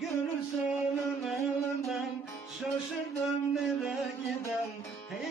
Gönül senin elinden Şaşırdım nereye gidem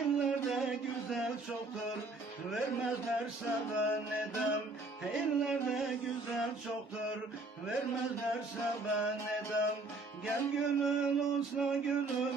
İllerde güzel çoktur Vermezlerse ben edem İllerde güzel çoktur Vermezlerse ben edem Gel gönül usla gönül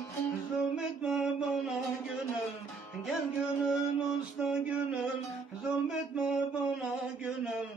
Zulmetme bana gönül. Gel gönül usla gönül Zulmetme bana gönül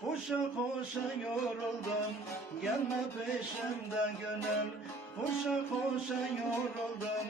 Koşa koşa yoruldum Gelme peşimden gönül. Koşa koşa yoruldum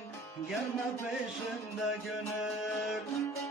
Gelme peşimde gönül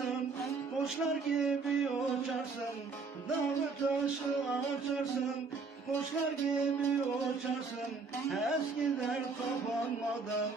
açarsın, kuşlar gibi uçarsın. Dağ taşı açarsın, kuşlar gibi uçarsın. Eski dert kapanmadan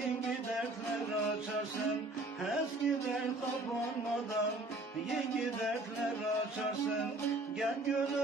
yeni dertler açarsın. Eski dert kapanmadan yeni dertler açarsın. Gel gönül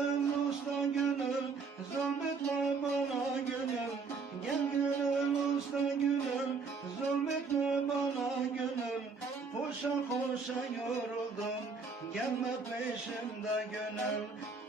koşa yoruldum, gelme peşimde gönül.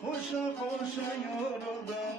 Koşa koşa yoruldum,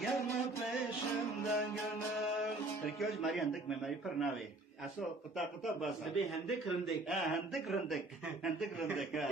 gelme peşimde gönül. Terköz Meryem memeli pırnavi. Asıl kıta kıta basa. Tabii hem de kırındık. Ha, hendik rındık. Hendik rındık ha.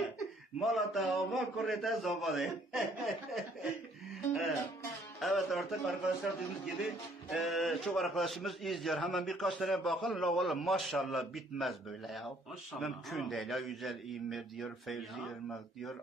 Malata ova kurete zobade. evet. Evet artık arkadaşlar dediğimiz gibi eee çok arkadaşımız izliyor. Hemen birkaç tane bakın. La valla maşallah bitmez böyle ya. Maşallah, Mümkün ha. değil ya. Yücel İmir diyor, Fevzi Ya. Irmak diyor.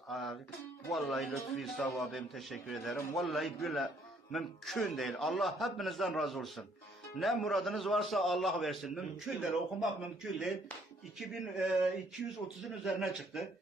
Vallahi lütfi savabim teşekkür ederim. Vallahi böyle mümkün değil. Allah hepinizden razı olsun. Ne muradınız varsa Allah versin. Mümkün değil. Okumak mümkün değil. 2230'un üzerine çıktı.